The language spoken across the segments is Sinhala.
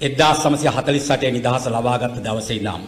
1948 නිදහස ලබාගත් දවසේ ඉඳන්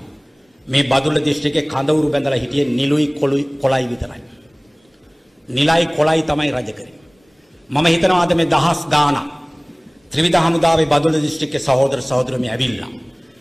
මේ බදුල්ල දිස්ත්‍රික්කේ කඳවුරු බැඳලා හිටියේ නිලුයි කොළුයි කොළයි විතරයි. නිලයි කොළයි තමයි රජ කරේ. මම හිතනවා අද මේ දහස් ගාණක් ත්‍රිවිධ හමුදාවේ බදුල්ල දිස්ත්‍රික්කේ සහෝදර සහෝදරයෝ ඇවිල්ලා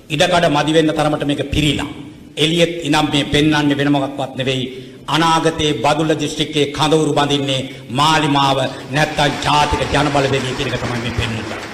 ඉඩකඩ මදි වෙන්න තරමට මේක පිරීලා එළියෙත් ඉනම් මේ පෙන්වන්නේ වෙන මොකක්වත් නෙවෙයි අනාගතයේ බදුල්ල දිස්ත්‍රික්කයේ කඳවුරු බඳින්නේ මාලිමාව නැත්තම් ජාතික ජනබලවේගය කියන එක තමයි මේ පෙන්වන්නේ.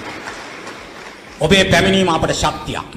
ඔබේ පැමිණීම අපට ශක්තියක්.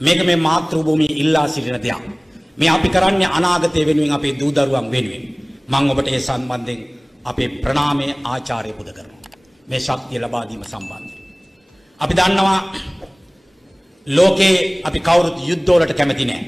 මේක මේ මාතෘ භූමියේ ඉල්ලා සිටින දෙයක්. මේ අපි කරන්නේ අනාගතය වෙනුවෙන් අපේ දූ දරුවන් වෙනුවෙන්. මම ඔබට ඒ සම්බන්ධයෙන් අපේ ප්‍රණාමයේ ආචාර්ය පුද කරනවා. මේ ශක්තිය ලබා දීම සම්බන්ධයෙන්. අපි දන්නවා ලෝකේ අපි කවුරුත් යුද්ධ වලට කැමති නැහැ.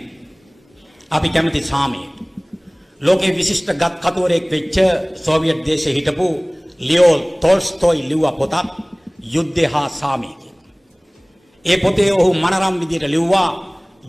අපි කැමති සාමයට. ලෝකේ විශිෂ්ට ගත් කතුවරයෙක් වෙච්ච සෝවියට් දේශයේ හිටපු ලියෝ තෝල්ස්තෝයි ලිව්වා පොතක් යුද්ධය හා සාමය ඒ පොතේ ඔහු මනරම් විදියට ලිව්වා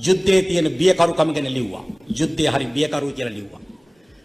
යුද්ධයේ තියෙන බියකරුකම ගැන ලිව්වා. යුද්ධය හරි බියකරු කියලා ලිව්වා.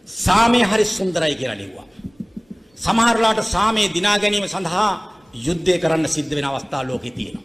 සාමය හරි සුන්දරයි කියලා ලිව්වා. සමහරලාට සාමයේ දිනා ගැනීම සඳහා යුද්ධය කරන්න සිද්ධ වෙන අවස්ථා ලෝකේ තියෙනවා.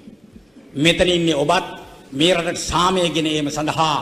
මෙතන ඉන්නේ ඔබත් මේ රටට සාමය ගෙන ඒම සඳහා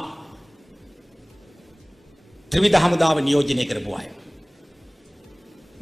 ත්‍රිවිධ හමුදාව නියෝජනය කරපු අය.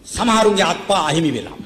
සමහරුන්ගේ අත්පා අහිමි වෙලා.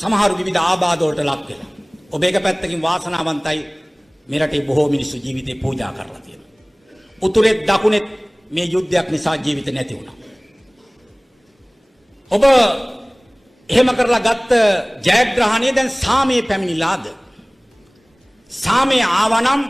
සමහරු විවිධ ආබාධ වලට ලක් වෙලා. ඔබ එක පැත්තකින් වාසනාවන්තයි මේ රටේ බොහෝ මිනිස්සු ජීවිතේ පූජා කරලා තියෙනවා. උතුරෙත් දකුණෙත් මේ යුද්ධයක් නිසා ජීවිත නැති වුණා. ඔබ එහෙම කරලා ගත්ත ජයග්‍රහණය දැන් සාමයේ පැමිණිලාද? සාමයේ ආවනම්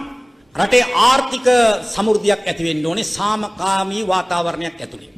රටේ ආර්ථික සමෘද්ධියක් ඇති වෙන්න ඕනේ සාමකාමී වාතාවරණයක් ඇතුලේ.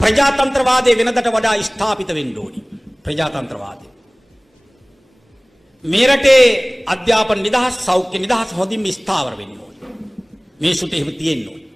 ප්‍රජාතන්ත්‍රවාදයේ වෙනදට වඩා ස්ථාපිත වෙන්න ඕනේ. ප්‍රජාතන්ත්‍රවාදය. මේ රටේ අධ්‍යාපන නිදහස් සෞඛ්‍ය නිදහස් හොඳින් ස්ථාවර වෙන්න ඕනේ. මේසුට එහෙම තියෙන්න ඕනේ.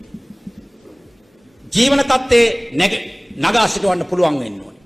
ජීවන තත්ත්වයේ නැග නගා සිටවන්න පුළුවන් වෙන්න ඕනේ.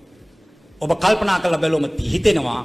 ඔබ කල්පනා කරලා බැලුවම හිතෙනවා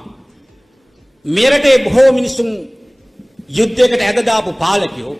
මේ රටේ බොහෝ මිනිසුන් යුද්ධයකට ඇද දාපු පාලකයෝ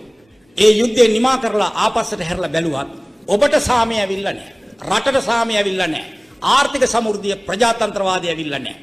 ඒ යුද්ධය නිමා කරලා ආපස්සට හැරලා බැලුවත් ඔබට සාමය ඇවිල්ලා නැහැ. රටට සාමය ඇවිල්ලා නැහැ. ආර්ථික සමෘද්ධිය ප්‍රජාතන්ත්‍රවාදය ඇවිල්ලා නැහැ.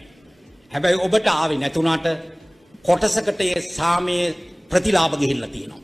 හැබැයි ඔබට ආවේ නැතුණාට කොටසකට ඒ සාමයේ ප්‍රතිලාභ ගිහිල්ලා තියෙනවා.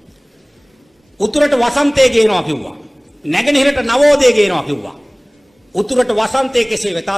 උතුරට වසන්තය ගේනවා කිව්වා. නැගෙනහිරට නවෝදය ගේනවා කිව්වා. උතුරට වසන්තය කෙසේ වෙතත්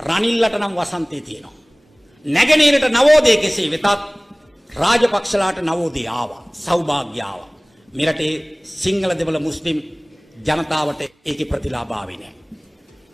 රනිල්ලට නම් වසන්තය තියෙනවා. නැගෙනහිරට නවෝදය කෙසේ වෙතත් රාජපක්ෂලාට නවෝදය ආවා. සෞභාග්‍ය ආවා. මෙරටේ සිංහල දෙමළ මුස්ලිම් ජනතාවට ඒකේ ප්‍රතිලාභ ආවේ නැහැ.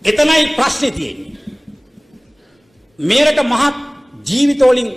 එතනයි ප්‍රශ්නේ තියෙන්නේ. මේරට මහත් ජීවිතවලින්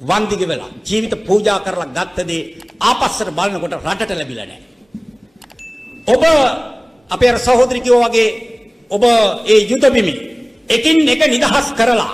වන්දිග වෙලා ජීවිත පූජා කරලා ගත්ත දේ ආපස්සට බලනකොට රටට ලැබිලා නැහැ. ඔබ අපේ අර සහෝදරි කිව්වා වගේ ඔබ ඒ යුද බිමේ එකින් එක නිදහස් කරලා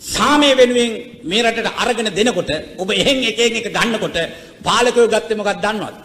සාමය වෙනුවෙන් මේ රටට අරගෙන දෙනකොට ඔබ එහෙන් එකෙන් එක ගන්නකොට පාලකයෝ ගත්තේ මොකක්ද දන්නවද?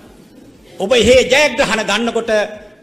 ඔබ එහෙ ජයග්‍රහණ ගන්නකොට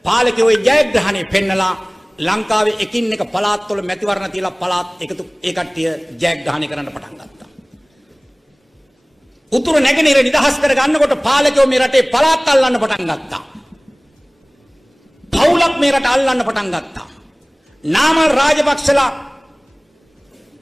පාලකයෝ ඒ ජයග්‍රහණය පෙන්නලා ලංකාවේ එකින් එක පළාත්වල මැතිවරණ තියලා පළාත් එකතු ඒ කට්ටිය ජයග්‍රහණය කරන්න පටන් ගත්තා. උතුරු නැගෙනහිර නිදහස් කර ගන්නකොට පාලකයෝ මේ රටේ පළාත් අල්ලන්න පටන් ගත්තා. පවුලක් මේ රට අල්ලන්න පටන් ගත්තා. නාමල් රාජපක්ෂලා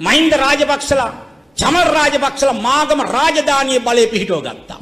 මහින්ද රාජපක්ෂලා චමල් රාජපක්ෂලා මාගම රාජධානිය බලය පිහිටව ගත්තා.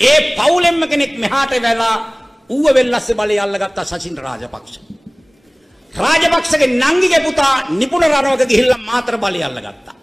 ඒ පවුලෙන්ම කෙනෙක් මෙහාට වෙලා ඌව වෙල්ලස්සේ බලය අල්ලගත්තා සචින් රාජපක්ෂ. රාජපක්ෂගේ නංගිගේ පුතා නිපුණ රණවක ගිහිල්ලා මාතර බලය අල්ලගත්තා.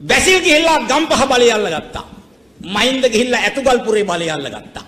බැසිල් ගිහිල්ලා ගම්පහ බලය අල්ලගත්තා. මහින්ද ගිහිල්ලා ඇතුගල්පුරේ බලය අල්ලගත්තා.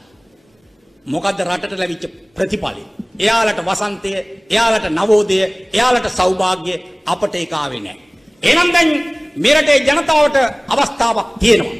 මොකද්ද රටට ලැබිච්ච ප්‍රතිඵලය? එයාලට වසන්තය, එයාලට නවෝදය, එයාලට සෞභාග්‍ය අපට ඒක ආවේ නැහැ. එහෙනම් දැන් මේ රටේ ජනතාවට අවස්ථාවක් තියෙනවා.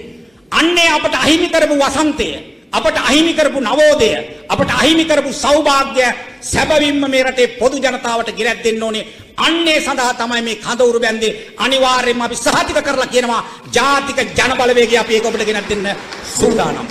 අන්නේ අපට අහිමි කරපු වසන්තය අපට අහිමි කරපු නවෝදය අපට අහිමි කරපු සෞභාග්‍ය සැබවින්ම මේ රටේ පොදු ජනතාවට ගිරැත් දෙන්න ඕනේ. අන්නේ සඳහා තමයි මේ කඳවුරු බැන්දේ අනිවාර්යයෙන්ම අපි සහතික කරලා කියනවා ජාතික ජන බලවේගය අපි ඒක ඔබට ගෙනත් දෙන්න සූදානම්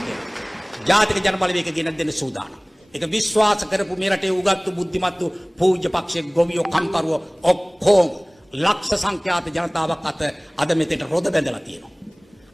ජාතික ජන බලවේගය ගෙනත් දෙන්න සූදානම්. ඒක විශ්වාස කරපු මේ රටේ උගත්තු බුද්ධිමත්තු පූජ්‍ය පක්ෂයේ ගොවියෝ කම්කරුවෝ ඔක්කොම ලක්ෂ සංඛ්‍යාත ජනතාවක් අත අද මෙතෙන්ට රොද බැඳලා තියෙනවා.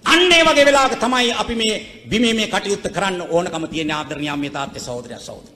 අන්න ඒ වගේ වෙලාවක තමයි අපි මේ බිමේ මේ කටයුත්ත කරන්න ඕනකම තියෙන ආදරණීය මේ තාත්තේ සහෝදරයා සහෝදරි.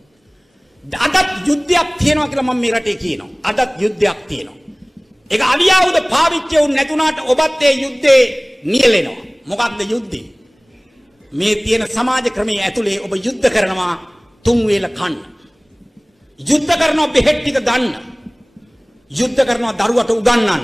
අදත් යුද්ධයක් තියෙනවා කියලා මම මේ රටේ කියනවා. අදත් යුද්ධයක් තියෙනවා. ඒක අලියාවුද පාවිච්චි වුන් නැතුණාට ඔබත් ඒ යුද්ධේ නියැලෙනවා. මොකක්ද යුද්ධේ? මේ තියෙන සමාජ ක්‍රමයේ ඇතුලේ ඔබ යුද්ධ කරනවා තුන් වේල කන්න. යුද්ධ කරනවා බෙහෙත් ටික ගන්න. යුද්ධ කරනවා දරුවට උගන්වන්න.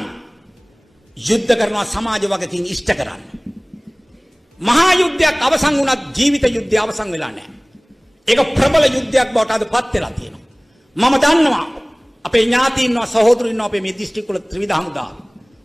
යුද්ධ කරනවා සමාජ වගකීම් ඉෂ්ට කරන්න. මහා යුද්ධයක් අවසන් වුණත් ජීවිත යුද්ධය අවසන් වෙලා නැහැ. ඒක ප්‍රබල යුද්ධයක් බවට අද පත් වෙලා තියෙනවා. මම දන්නවා අපේ ඥාතීන් ඉන්නවා සහෝදරු ඉන්නවා අපේ මේ දිස්ත්‍රික් වල ත්‍රිවිධ හමුදා.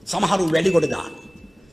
සමහරු වැඩි කොට දානවා.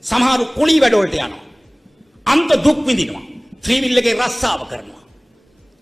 සමහරු කුලී වැඩ වලට යනවා. අන්ත දුක් විඳිනවා. ත්‍රිවිල් එකේ රස්සාව කරනවා.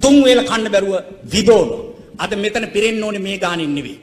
තුන් වේල කන්න බැරුව විදෝනවා. අද මෙතන පිරෙන්න ඕනේ මේ ගානින් නෙවෙයි.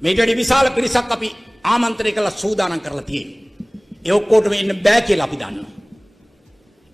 මේට වඩා විශාල පිරිසක් අපි ආමන්ත්‍රණය කළා සූදානම් කරලා තියෙන්නේ. ඒ ඔක්කොටම එන්න බෑ කියලා අපි දන්නවා.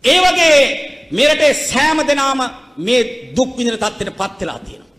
ඒ වගේ මේ රටේ සෑම දෙනාම මේ දුක් විඳින තත්ත්වයට පත් වෙලා තියෙනවා.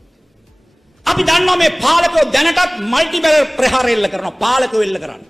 අපි දන්නවා මේ පාලකයෝ දැනටත් මල්ටි බැරල් ප්‍රහාර එල්ල කරනවා පාලකයෝ එල්ල කරන්නේ.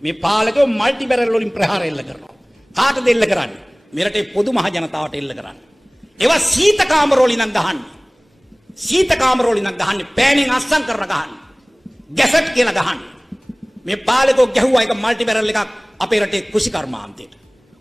මේ පාලකයෝ මල්ටි බැරල් වලින් ප්‍රහාර එල්ල කරනවා. කාටද එල්ල කරන්නේ? මේ රටේ පොදු මහ ජනතාවට එල්ල කරන්නේ. ඒවා සීත කාමර වලින් නම් ගහන්නේ. සීත කාමර වලින් නම් ගහන්නේ පෑණෙන් අස්සම් කරලා ගහන්නේ. ගැසට් කියලා ගහන්නේ. මේ පාලකෝ ගැහුවා එක මල්ටි බැරල් එකක් අපේ රටේ කෘෂි කර්මාන්තයට.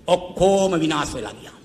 ඔක්කොම විනාශ වෙලා ගියා.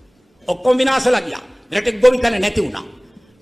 ඔක්කොම විනාශ වෙලා ගියා. රටේ ගොවිතැන නැති වුණා.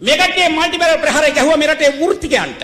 මේ කට්ටිය මල්ටි බැරල් ප්‍රහාරය ගැහුවා මේ රටේ වෘත්තිකයන්ට.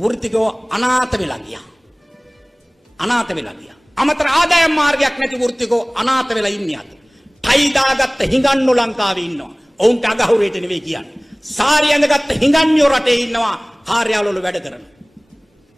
වෘත්තිකෝ අනාථ වෙලා ගියා. අනාථ වෙලා ගියා. අමතර ආදායම් මාර්ගයක් නැති වෘත්තිකෝ අනාථ වෙලා ඉන්නේ අද. ටයි දාගත්ත හිඟන්නු ලංකාවේ ඉන්නවා. ඔවුන්ට අගහුරේට නෙවෙයි කියන්නේ. සාරි ඇඳගත්ත හිඟන්නියෝ රටේ ඉන්නවා. කාර්යාලවල වැඩ කරනවා.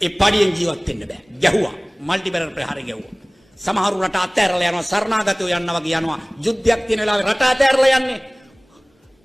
ඒ පඩියෙන් ජීවත් වෙන්න බෑ. ගැහුවා. මල්ටි බැරල් ප්‍රහාරය ගැහුවා. සමහරු රට අත්හැරලා යනවා සරණාගතයෝ යනවා වගේ යනවා. යුද්ධයක් තියෙන වෙලාවේ රට අත්හැරලා යන්නේ.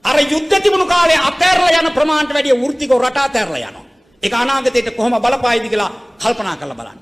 අර යුද්ධ තිබුණු කාලේ අත්හැරලා යන ප්‍රමාණයට වැඩිය වෘත්තිකෝ රට අත්හැරලා යනවා. ඒක අනාගතයට කොහොම බලපායිද කියලා කල්පනා කරලා බලන්න.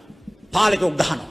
පාලකෝ ගහනවා.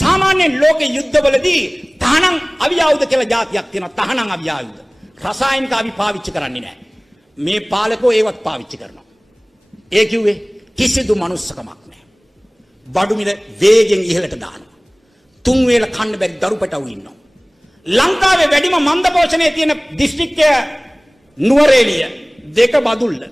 සාමාන්‍යයෙන් ලෝකේ යුද්ධවලදී තහනම් අවියායුධ කියලා જાතියක් තියෙනවා. තහනම් අවියායුධ. රසායනික අවි පාවිච්චි කරන්නේ නැහැ. මේ පාලකෝ ඒවත් පාවිච්චි කරනවා. ඒ කිව්වේ කිසිදු මනුස්සකමක් නැහැ. බඩු මිල වේගෙන් ඉහළට දානවා. තුන් වේල කන්න බැරි දරු පැටවු ඉන්නවා. ලංකාවේ වැඩිම මන්ද පෝෂණයේ තියෙන දිස්ත්‍රික්කය නුවරඑළිය දෙක බදුල්ල.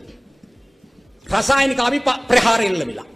රසායනික අවි ප්‍රහාර එල්ල වෙලා.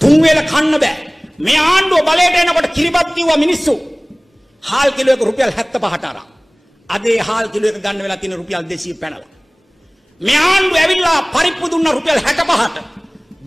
තුන් වේල කන්න බෑ. මේ ආණ්ඩුව බලයට එනකොට කිරිබත් කිව්වා මිනිස්සු. හාල් කිලෝ එක රුපියල් 75ට අරන්. අද ඒ හාල් කිලෝ එක ගන්න වෙලා තියෙන රුපියල් 200 පැනලා. මේ ආණ්ඩුව ඇවිල්ලා පරිප්පු දුන්න රුපියල් 65ට.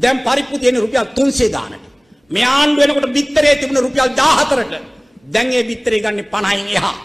දැන් පරිප්පු තියෙන රුපියල් 300 ගානට. මේ ආණ්ඩුව එනකොට බිත්තරේ තිබුණ රුපියල් 14ට. දැන් ඒ බිත්තරේ ගන්න 50න් එහා.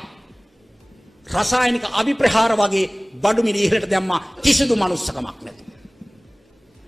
රසායනික අභිප්‍රහාර වගේ බඩු මිල ඉහළට දැම්මා කිසිදු මනුස්සකමක් නැති.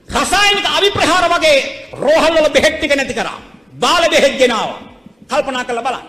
රසායනික අවිප්‍රහාර වගේ රෝහල් වල බෙහෙත් ටික නැති කරා. බාල බෙහෙත් ගෙනාවා. කල්පනා කරලා බලන්න.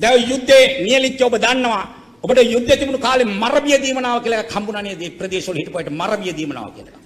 දැන් යුද්ධේ නියලිච්ච ඔබ දන්නවා. ඔබට යුද්ධය තිබුණු කාලේ මරබිය දීමනාව කියලා එකක් හම්බුණා නේද? මේ ප්‍රදේශවල හිටපුවාට මරබිය දීමනාව කියලා.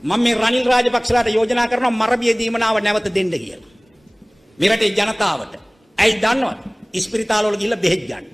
මම මේ රනිල් රාජපක්ෂලාට යෝජනා කරනවා මරබිය දීමනාව නැවත දෙන්න කියලා. මේ රටේ ජනතාවට. ඇයි දන්නවද? ඉස්පිරිතාල වල ගිහිල්ලා බෙහෙත් ගන්න.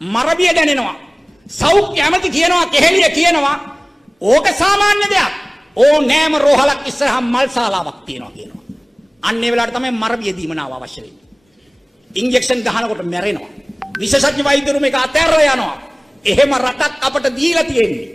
මරබිය දැනෙනවා. සෞඛ්‍ය ඇමති කියනවා කෙහෙලිය කියනවා ඕක සාමාන්‍ය දෙයක්. ඕ නෑම රෝහලක් ඉස්සරහා මල් ශාලාවක් තියෙනවා කියනවා. අන්න ඒ වෙලාවට තමයි මරබිය දීමනාව අවශ්‍ය වෙන්නේ. ඉන්ජෙක්ෂන් ගහනකොට මැරෙනවා. විශේෂඥ වෛද්‍යවරු මේක අතහැරලා යනවා. එහෙම රටක් අපට දීලා තියෙන්නේ.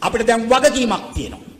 අපිට දැන් වගකීමක් තියෙනවා.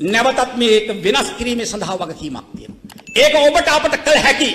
නැවතත් මේක වෙනස් කිරීමේ සඳහා වගකීමක් තියෙනවා. ඒක ඔබට අපට කළ හැකි.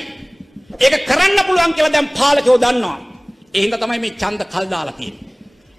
ඒක කරන්න පුළුවන් කියලා දැන් පාලකයෝ දන්නවා. ඒ හින්දා තමයි මේ ඡන්ද කල් දාලා තියෙන්නේ.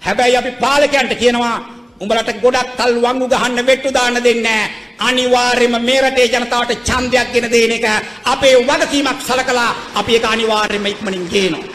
හැබැයි අපි පාලකයන්ට කියනවා උඹලට ගොඩක් කල් වංගු ගහන්න වෙට්ටු දාන්න දෙන්නේ අනිවාර්යයෙන්ම මේ රටේ ජනතාවට ඡන්දයක් ගෙන දෙන එක අපේ වගකීමක් සලකලා අපි ඒක අනිවාර්යයෙන්ම ඉක්මනින් ගේනවා.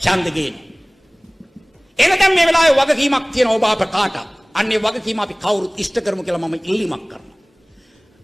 ඡන්ද ගේන. එනකම් මේ වෙලාවේ වගකීමක් තියෙන ඔබ අප කාට. අන්නේ වගකීම අපි කවුරුත් ඉෂ්ට කරමු කියලා මම ඉල්ලීමක් කරනවා.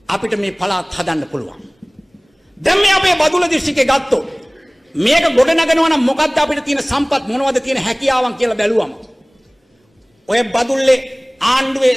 අපිට මේ පළාත් හදන්න පුළුවන්. දැන් මේ අපේ බදුල දිස්ත්‍රික්කේ ගත්තොත් මේක ගොඩ නගනවා නම් මොකද්ද අපිට තියෙන සම්පත් මොනවද තියෙන හැකියාවන් කියලා බැලුවම ඔය බදුල්ලේ ආණ්ඩුවේ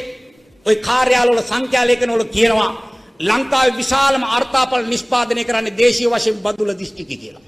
ඔය කාර්යාලවල සංඛ්‍යා ලේඛනවල කියනවා ලංකාවේ විශාලම අර්ථාපල නිෂ්පාදනය කරන්නේ දේශීය වශයෙන් බදුල්ල දිස්ත්‍රික්කය කියලා.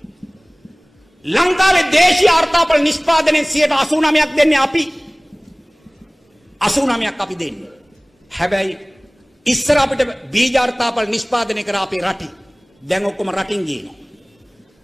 ලංකාවේ දේශීය අර්ථාපල නිෂ්පාදනයේ 89ක් දෙන්නේ අපි. 89ක් අපි දෙන්නේ. හැබැයි ඉස්සර අපිට බීජ අර්ථාපල නිෂ්පාදනය කර අපේ රටේ. දැන් ඔක්කොම රටින් ගේනවා.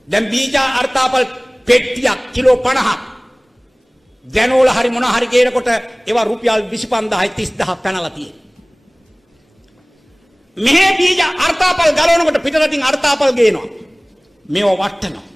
දැන් බීජ අර්ථාපල් පෙට්ටියක් කිලෝ 50ක් දැනෝල හරි මොන හරි ගේනකොට ඒවා රුපියල් 25000යි 30000 පැනලා තියෙනවා. මෙහි බීජ අර්ථාපල් ගලවනකොට පිටරටින් අර්ථාපල් ගේනවා. මේවා වටනවා.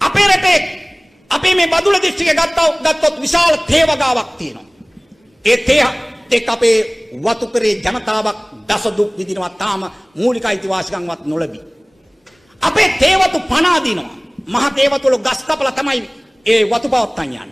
අපේ රටේ අපේ මේ බදුල දිස්ත්‍රික්කය ගත්තා ගත්තොත් විශාල තේවගාවක් තියෙනවා. ඒ තේ එක් අපේ වතුකරේ ජනතාවක් දස දුක් විඳිනවා තාම මූලික අයිතිවාසිකම්වත් නොලැබී. අපේ තේවතු පනා දිනවා. මහ තේවතු වල ගස් කපලා තමයි ඒ වතු පවත්තන් යන්නේ.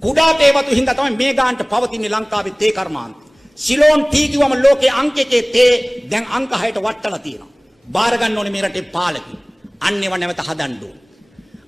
කුඩා තේවතු හින්දා තමයි මේ ගානට පවතින්නේ ලංකාවේ තේ කර්මාන්තය. සිලෝන් ටී කිව්වම ලෝකේ අංක එකේ තේ දැන් අංක 6ට වටලා තියෙනවා. බාර ගන්න ඕනේ මේ රටේ පාලකයෝ. අන්නේව නැවත හදන්න ඕනේ.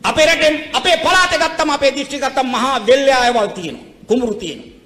අපේ රටෙන් අපේ පළාත ගත්තම අපේ දිස්ත්‍රික් ගත්තම මහා වෙල්යායවල් තියෙනවා. කුඹුරු තියෙනවා.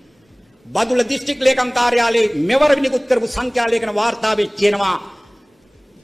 බදුල දිස්ත්‍රික් ලේකම් කාර්යාලයේ මෙවර විනිකුත් කරපු සංඛ්‍යා ලේඛන වාර්තාවේ කියනවා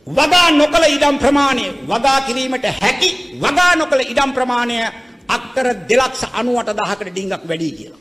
වගා නොකළ ඉඩම් ප්‍රමාණය වගා කිරීමට හැකි වගා නොකළ ඉඩම් ප්‍රමාණය අක්කර 298000කට ඩිංගක් වැඩි කියලා.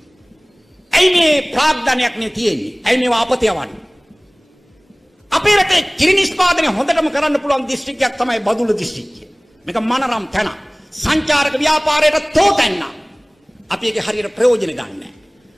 ඇයි මේ ප්‍රාග්ධනයක් නේ තියෙන්නේ? ඇයි මේවා අපත යවන්නේ? අපේ රටේ කිරි නිෂ්පාදනය හොඳටම කරන්න පුළුවන් දිස්ත්‍රික්කයක් තමයි බදුල්ල දිස්ත්‍රික්කය. මේක මනරම් තැන. සංචාරක ව්‍යාපාරයට තෝතැන්න. අපි ඒක හරියට ප්‍රයෝජන ගන්නෑ.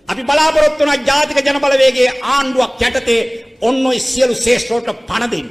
අපි බලාපොරොත්තු වන ජාතික ජනබලවේගයේ ආණ්ඩුවක් යටතේ ඔන්න ඔය සියලු ශේෂ්ත්‍රවලට පණ දෙන්න.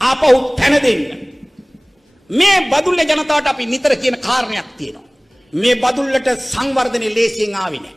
ආපහු තැන දෙන්න. මේ බදුල්ල ජනතාවට අපි නිතර කියන කාරණයක් තියෙනවා. මේ බදුල්ලට සංවර්ධනය ලේසියෙන් ආවේ නැහැ.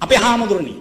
අපේ හාමුදුරනේ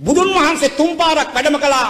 බුදුන් වහන්සේ තුන් පාරක් වැඩම කළා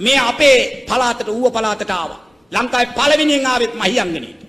මේ අපේ පළාතට ඌව පළාතට ආවා. ලංකාවේ පළවෙනියෙන් ආවෙත් මහියංගනේට.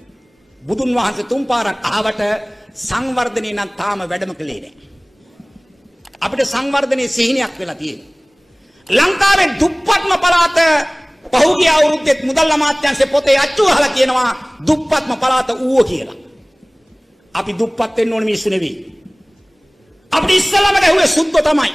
බුදුන් වහන්සේ තුන් පාරක් ආවට සංවර්ධනය නම් තාම වැඩම කළේ නැහැ. අපිට සංවර්ධනයේ සිහිනයක් වෙලා තියෙනවා. ලංකාවේ දුප්පත්ම පළාත පහුගිය අවුරුද්දෙත් මුදල් අමාත්‍යාංශයේ පොතේ අච්චු ගහලා කියනවා දුප්පත්ම පළාත ඌව කියලා. අපි දුප්පත් වෙන්න ඕනේ මිනිස්සු නෙවෙයි. අපිට ඉස්සලම ගැහුවේ සුද්ධ තමයි.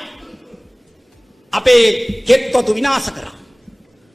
අපේ කෙත්වතු විනාශ කරා.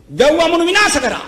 වැව්වමුණු විනාශ කරා.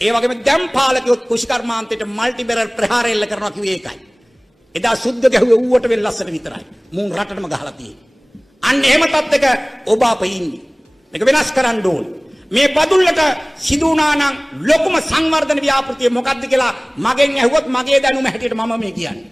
ඒ වගේම දැන් පාලකයොත් කුෂිකර්මාන්තයට මල්ටි බෙරල් ප්‍රහාර එල්ල කරනවා කිව්වේ ඒකයි. එදා සුද්ධ ගැහුවේ ඌවට වෙල්ලස්සට විතරයි. මුන් රටටම ගහලා තියෙන්නේ. අන්න එහෙම තත්ත්වක ඔබ අප ඉන්නේ. මේක වෙනස් කරන්න ඕනේ. මේ බදුල්ලට සිදු වුණා නම් ලොකුම සංවර්ධන ව්‍යාපෘතිය මොකක්ද කියලා මගෙන් ඇහුවොත් මගේ දැනුම හැටියට මම මේ කියන්නේ.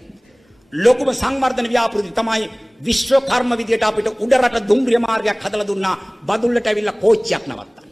ලොකුම සංවර්ධන ව්‍යාපෘති තමයි විශ්ව කර්ම විදියට අපිට උඩරට දුම්රිය මාර්ගයක් හදලා දුන්නා බදුල්ලට ඇවිල්ලා කෝච්චියක් නවත්තන්න.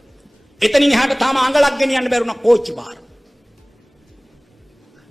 එතනින් එහාට තාම අඟලක් ගෙනියන්න බැරුණා කෝච්චි බාර.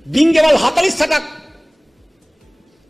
බින්ගෙවල් 48ක්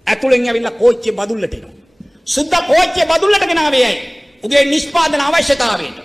ඇතුලෙන් ඇවිල්ලා කෝච්චිය බදුල්ලට එනවා. සුද්ධ කෝච්චිය බදුල්ලට ගෙනාවේ ඇයි? උගේ නිෂ්පාදන අවශ්‍යතාවයට.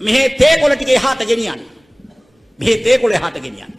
මෙහි තේ කොළ ටික එහාට ගෙනියන්න. මෙහි තේ කොළ එහාට ගෙනියන්න.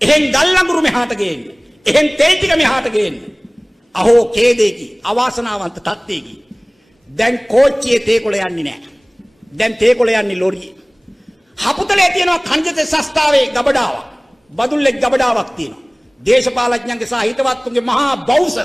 එහෙන් ගල් ලඟුරු මෙහාට ගේන්න. එහෙන් තේ ටික මෙහාට ගේන්න. අහෝ කේදේකි අවාසනාවන්ත තත්ත්වයකි. දැන් කෝච්චියේ තේ කොළ යන්නේ නැහැ. දැන් තේ කොළ යන්නේ ලොරියේ. හපුතලේ තියෙනවා කංජත සස්තාවේ ගබඩාවක්. බදුල්ලෙක් ගබඩාවක් තියෙනවා. දේශපාලඥයන්ගේ සහ හිතවත්තුන්ගේ මහා බෞස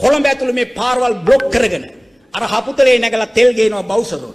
කොළඹ ඇතුළේ මේ පාරවල් බ්ලොක් කරගෙන අර හපුතලේ නැගලා තෙල් ගේනවා බෞසවල.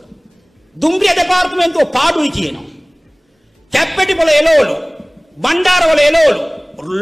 දුම්රිය දෙපාර්තමේන්තුව පාඩුයි කියනවා. කැප්පෙටිපොළ එළවලු, බණ්ඩාරවල එළවලු,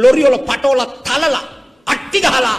ලොරි වල පටවල තලලා අට්ටි ගහලා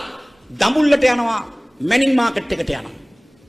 දඹුල්ලට යනවා මැනින් මාකට් එකට යනවා.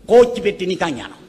කෝච්චි පෙට්ටි නිකන් යනවා.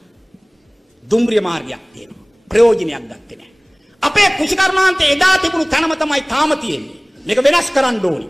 දුම්රිය මාර්ගයක් තියෙනවා. ප්‍රයෝජනයක් ගත්තේ නැහැ. අපේ කුෂිකර්මාන්තේ එදා තිබුණු තැනම තමයි තාම තියෙන්නේ. මේක වෙනස් කරන්න ඕනි.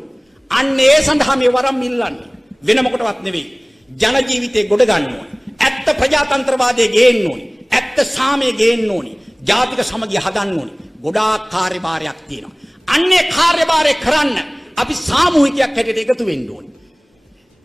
අන්න ඒ සඳහා මේ වරම් ඉල්ලන්නේ. වෙන මොකටවත් නෙවෙයි. ජන ජීවිතේ ගොඩ ගන්න ඕනි. ඇත්ත ප්‍රජාතන්ත්‍රවාදයේ ගේන්න ඕනි. ඇත්ත සාමයේ ගේන්න ඕනි. ජාතික සමගිය හදන්න ඕනි. ගොඩාක් කාර්යභාරයක් තියෙනවා. අන්නේ කාර්යභාරය කරන්න අපි සාමූහිකයක් හැටියට එකතු වෙන්න ඕනි.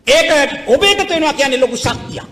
ඒක ඔබ එකතු වෙනවා කියන්නේ ලොකු ශක්තියක්.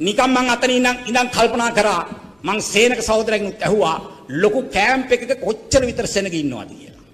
නිකම් මං අතන ඉඳන් ඉඳන් කල්පනා කරා මං සේනක සහෝදරයෙකුත් ඇහුවා ලොකු කැම්ප් එකක කොච්චර විතර සෙනග ඉන්නවද කියලා.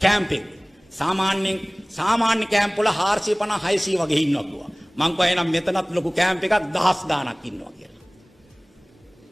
කැම්ප් එක. සාමාන්‍යයෙන් සාමාන්‍ය කැම්ප් වල 450 600 වගේ ඉන්නවා කිව්වා. මං කිව්වා එහෙනම් මෙතනත් ලොකු කැම්ප් එකක් දහස් ගාණක් ඉන්නවා කියලා.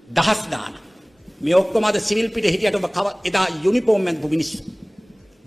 දහස් ගාණක්. මේ ඔක්කොම අද සිවිල් පිට හිටියට ඔබ කව එදා යුනිෆෝම් එකක් මිනිස්සු.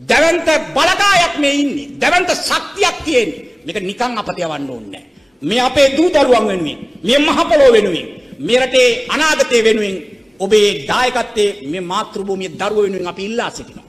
දැවන්ත බලකායක් මේ ඉන්නේ. දැවන්ත ශක්තියක් තියෙන්නේ. මේක නිකන් අපත යවන්න ඕනේ නැහැ. මේ අපේ දූ දරුවන් වෙනුවෙන්, මේ මහ පොළොව වෙනුවෙන්, මේ රටේ අනාගතය වෙනුවෙන් ඔබේ දායකත්වයේ මේ මාතෘ භූමියේ දරුවෝ වෙනුවෙන් අපි ඉල්ලා සිටිනවා.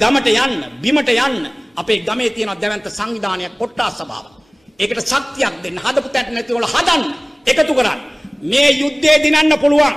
ගමට යන්න, බිමට යන්න අපේ ගමේ තියෙන දැවන්ත සංවිධානයක් කොට්ටාස් සභාව. ඒකට ශක්තියක් දෙන්න. හදපු තැනට නැති වල හදන්න, එකතු කරන්න. මේ යුද්ධය දිනන්න පුළුවන්.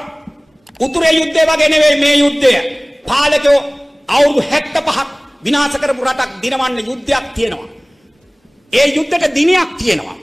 උතුරේ යුද්ධය වගේ නෙවෙයි මේ යුද්ධය. පාලකයෝ අවුරුදු 75ක් විනාශ කරපු රටක් දිනවන්න යුද්ධයක් තියෙනවා. ඒ යුද්ධයට දිනයක් තියෙනවා.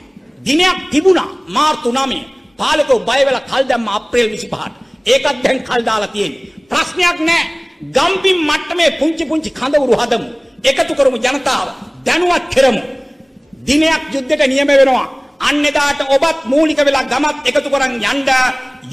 දිනයක් තිබුණා මාර්තු 9 පාලකෝ බය වෙලා කල් දැම්ම අප්‍රේල් 25ට. ඒකත් දැන් කල් දාලා තියෙන්නේ. ප්‍රශ්නයක් නැහැ. ගම්බිම් මට්ටමේ පුංචි පුංචි කඳවුරු හදමු. එකතු කරමු ජනතාව. දැනුවත් කරමු. දිනයක් යුද්ධයට නියම වෙනවා. අන්න එදාට ඔබත් මූලික වෙලා ගමත් එකතු කරන් යන්න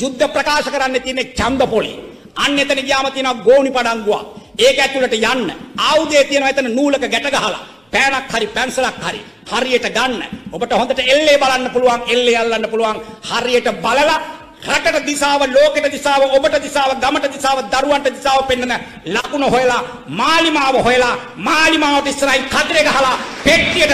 යුද්ධ ප්‍රකාශ කරන්න තියෙන ඡන්ද පොලේ. අන්න එතන ගියාම තියෙනවා ගෝණි පඩංගුවක්. ඒක ඇතුළට යන්න. ආයුධය තියෙනවා එතන නූලක ගැට ගහලා. පෑනක් හරි පැන්සලක් හරි හරියට ගන්න. ඔබට හොඳට එල්ලේ බලන්න පුළුවන්, එල්ලේ අල්ලන්න පුළුවන්. හරියට බලලා රටට දිසාව ලෝකෙට දිසාව ඔබට දිසාව ගමට දිසාව දරුවන්ට දිසාව පෙන්වන ලකුණ හොයලා මාලිමාව හොයලා මාලිමාවට ඉස්සරහින් කඩේ ගහලා පෙට්ටියට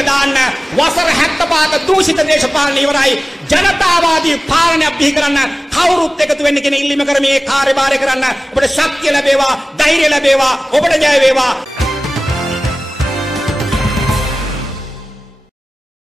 දාන්න වසර 75ක දූෂිත දේශපාලන ඉවරයි. ජනතාවාදී පාලනයක් බිහි කරන්න කවුරුත් එකතු වෙන්න කියන ඉල්ලීම කරමි ඒ කාර්යභාරය කරන්න ඔබට ශක්තිය ලැබේවා ධෛර්යය ලැබේවා ඔබට ජය වේවා.